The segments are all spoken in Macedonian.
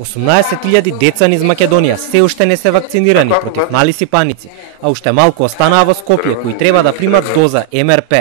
18.000 деца низ Македонија се уште не се вакцинирани против мали сипаници, а уште малку останаа во Скопје кои треба да примат доза МРП.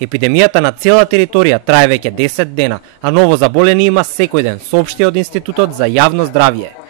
Епидемијата на цела територија трае веќе 10 дена, а ново заболени има секој ден, соопшти од Институтот за јавно здравје.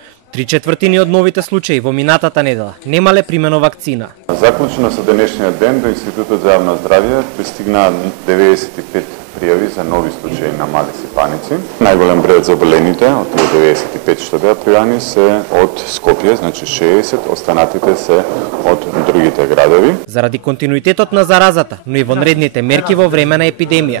Три четвртини од новите случаи во минатата недела немале примено вакцина. Заклучено со денешниот ден до Институтот за јавно здравје пристигнаа 95 пријави за нови случаи на мали сипаници. Најголем број од заболените, од 95 што беа пријавени, се од Скопје, значи 60, останатите се од другите градови. Заради континуитетот на заразата, но и вонредните мерки во време на епидемија,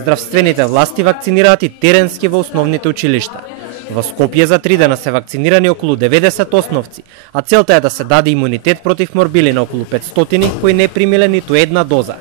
здравствените власти вакцинираат и теренски во основните училишта. Во Скопје за три дена се вакцинирани околу 90 основци, а целта е да се даде имунитет против морбили на околу 500 кои не примиле ниту една доза.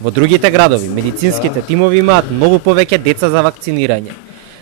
Во другите градови, медицинските тимови имаат многу повеќе деца за вакцинирање.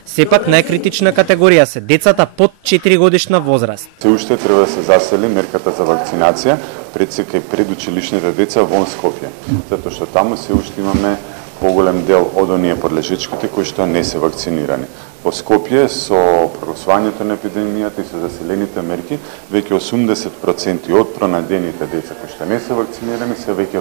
Сепак најкритична категорија се децата под 4 годишна возраст. Се уште треба да се засели мерката за вакцинација пред се кај предучилишните деца во Скопје, затоа што таму се уште имаме поголем дел од оние подлежечките кои што не се вакцинирани. Во Скопје со прогласувањето на епидемијата и со заселените мерки, веќе 80% од пронадените деца кои што не се вакцинирани се веќе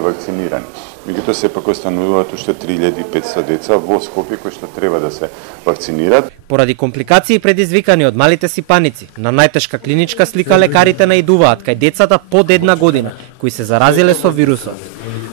вакцинирани. Меѓутоа сепак остануваат уште 3500 деца во Скопје кои што треба да се вакцинираат. Поради компликации предизвикани од малите сипаници, на најтешка клиничка слика лекарите наидуваат кај децата под една година кои се заразиле со вирусот.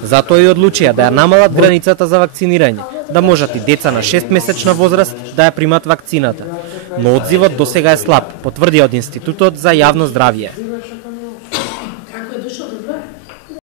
Затоа и одлучија да ја намалат границата за вакцинирање, да можат и деца на 6 месечна возраст да ја примат вакцината. Но одзивот до сега е слаб, потврди од Институтот за јавно здравје. Како е дошло добро?